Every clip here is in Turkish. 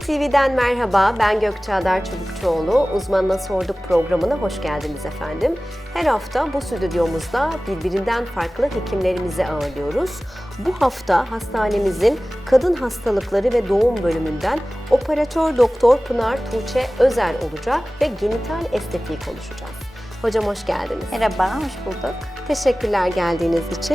TV'den merhaba, ben Gökçeadar Çubukçuoğlu. Uzmanına Sorduk programına hoş geldiniz efendim. Her hafta bu stüdyomuzda birbirinden farklı hekimlerimizi ağırlıyoruz. Bu hafta hastanemizin kadın hastalıkları ve doğum bölümünden operatör doktor Pınar Tuğçe Özer olacak ve genital estetiği konuşacağız. Hocam hoş geldiniz. Merhaba, hoş bulduk. Teşekkürler geldiğiniz için.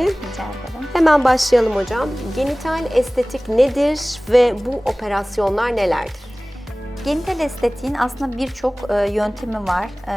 Rica ederim. Hemen başlayalım hocam. Genital estetik nedir ve bu operasyonlar nelerdir? Genital estetiğin aslında birçok e, yöntemi var. E,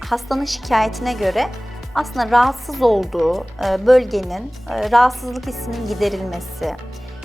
hastanın şikayetine göre aslında rahatsız olduğu e, bölgenin rahatsızlık hissinin giderilmesi,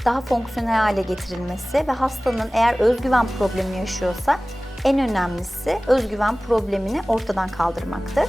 daha fonksiyonel hale getirilmesi ve hastanın eğer özgüven problemi yaşıyorsa en önemlisi özgüven problemini ortadan kaldırmaktır.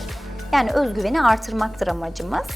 Yani özgüveni artırmaktır amacımız.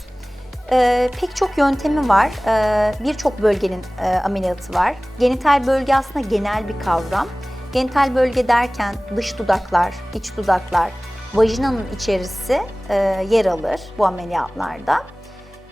Ee, pek çok yöntemi var. Ee, Birçok bölgenin e, ameliyatı var. Genital bölge aslında genel bir kavram. Genital bölge derken dış dudaklar, iç dudaklar, vajinanın içerisi e, yer alır bu ameliyatlarda.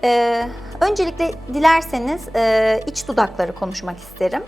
Ee, öncelikle dilerseniz e, iç dudakları konuşmak isterim.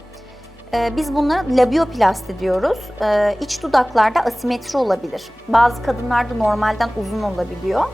Ee, Biz bunlara labioplasti diyoruz. Ee, İç dudaklarda asimetri olabilir. Bazı kadınlarda normalden uzun olabiliyor.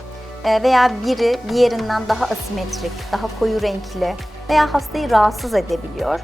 Ee, Veya biri diğerinden daha asimetrik, daha koyu renkli veya hastayı rahatsız edebiliyor.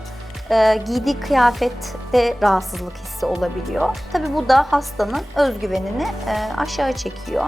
Giydiği kıyafette rahatsızlık hissi olabiliyor. Tabii bu da hastanın özgüvenini e, aşağı çekiyor.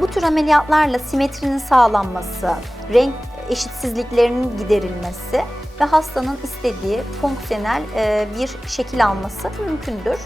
Bu tür ameliyatlarla simetrinin sağlanması, renk eşitsizliklerinin giderilmesi ve hastanın istediği fonksiyonel e, bir şekil alması mümkündür.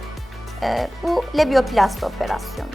E, Bu labioplasti operasyonu.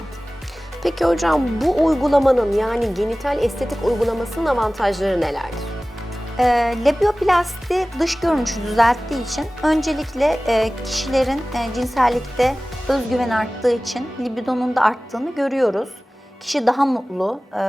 Peki hocam bu uygulamanın yani genital estetik uygulamasının avantajları nelerdir? E, labioplasti dış görünüşü düzelttiği için öncelikle e, kişilerin e, cinsellikte özgüven arttığı için libidonun da arttığını görüyoruz. Kişi daha mutlu e,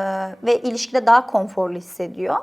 ve ilişkide daha konforlu hissediyor.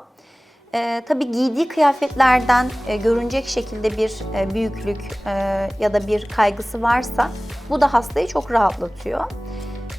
E, tabii giydiği kıyafetlerden e, görünecek şekilde bir e, büyüklük e, ya da bir kaygısı varsa bu da hastayı çok rahatlatıyor.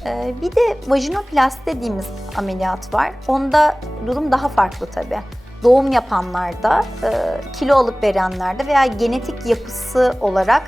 E, bir de vajinoplasti dediğimiz ameliyat var. Onda durum daha farklı tabii. Doğum yapanlarda, e, kilo alıp verenlerde veya genetik yapısı olarak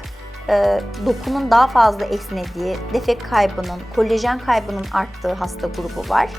e, dokunun daha fazla esnediği, defek kaybının, kolajen kaybının arttığı hasta grubu var.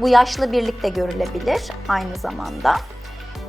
Bu yaşla birlikte görülebilir aynı zamanda.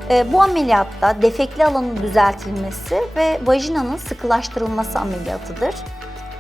E, bu ameliyatta defekli alanın düzeltilmesi ve vajinanın sıkılaştırılması ameliyatıdır.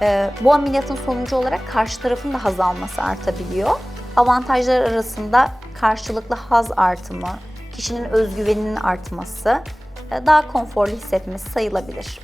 E, bu ameliyatın sonucu olarak karşı tarafın da haz alması artabiliyor. Avantajlar arasında karşılıklı haz artımı, kişinin özgüveninin artması, e, daha konforlu hissetmesi sayılabilir.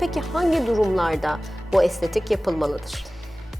Peki hangi durumlarda bu estetik yapılmalıdır?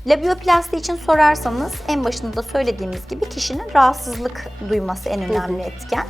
Labioplasti için sorarsanız en başında da söylediğimiz gibi kişinin rahatsızlık duyması en önemli etken.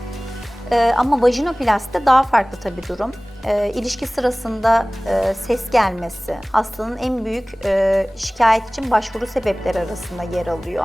Ee, ama vajinoplastte daha farklı tabii durum. Ee, ilişki sırasında e, ses gelmesi hastanın en büyük e, şikayet için başvuru sebepleri arasında yer alıyor.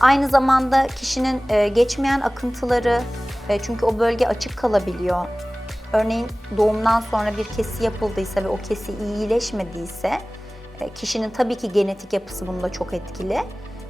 Aynı zamanda kişinin e, geçmeyen akıntıları e, çünkü o bölge açık kalabiliyor. Örneğin doğumdan sonra bir kesi yapıldıysa ve o kesi iyileşmediyse e, kişinin tabii ki genetik yapısı bunda çok etkili.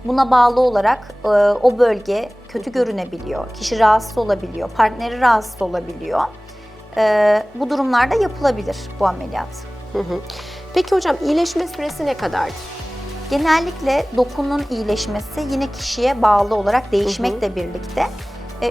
Buna bağlı olarak e, o bölge kötü görünebiliyor, kişi rahatsız olabiliyor, partneri rahatsız olabiliyor. E, Bu durumlarda yapılabilir bu ameliyat. Hı hı. Peki hocam iyileşme süresi ne kadardır? Genellikle dokunun iyileşmesi yine kişiye bağlı olarak değişmekle birlikte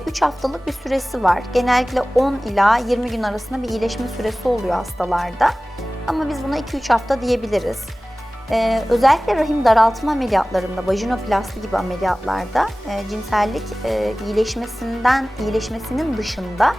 3 haftalık bir süresi var. Genellikle 10 ila 20 gün arasında bir iyileşme süresi oluyor hastalarda. Ama biz buna 2-3 hafta diyebiliriz. Ee, özellikle rahim daraltma ameliyatlarında, vajinoplasti gibi ameliyatlarda e, cinsellik e, iyileşmesinden iyileşmesinin dışında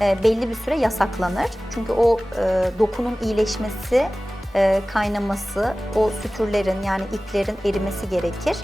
e, belli bir süre yasaklanır. Çünkü o e, dokunun iyileşmesi, e, kaynaması, o sütürlerin yani iplerin erimesi gerekir.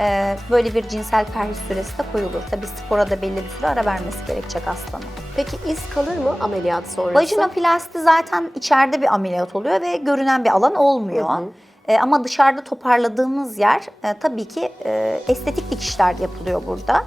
E, böyle bir cinsel perhiz süresi de koyulur. Tabii spora da belli bir süre ara vermesi gerekecek hastanın. Peki iz kalır mı ameliyat sonrası? Vajinoplasti zaten içeride bir ameliyat oluyor ve görünen bir alan olmuyor. Hı hı. E, ama dışarıda toparladığımız yer e, tabii ki e, estetik dikişler yapılıyor burada.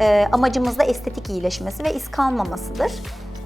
E, amacımız da estetik iyileşmesi ve iz kalmamasıdır.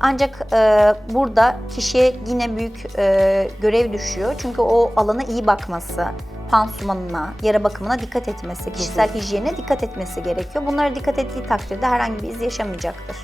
Ancak e, burada kişiye yine büyük e, görev düşüyor. Çünkü o alana iyi bakması, pansumanına, yara bakımına dikkat etmesi, kişisel hijyene dikkat etmesi gerekiyor. Bunlara dikkat ettiği takdirde herhangi bir iz yaşamayacaktır.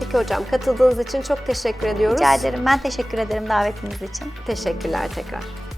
Peki hocam katıldığınız için çok teşekkür ediyoruz. Rica ederim. Ben teşekkür ederim davetiniz için. Teşekkürler tekrar.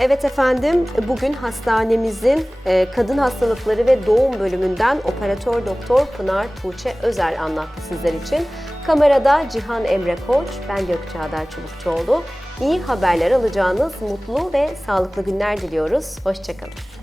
Evet efendim, bugün hastanemizin e, kadın hastalıkları ve doğum bölümünden operatör doktor Pınar Tuğçe Özel anlattı sizler için. Kamerada Cihan Emre Koç, ben Gökçe Adar Çubukçuoğlu. İyi haberler alacağınız mutlu ve sağlıklı günler diliyoruz. Hoşçakalın.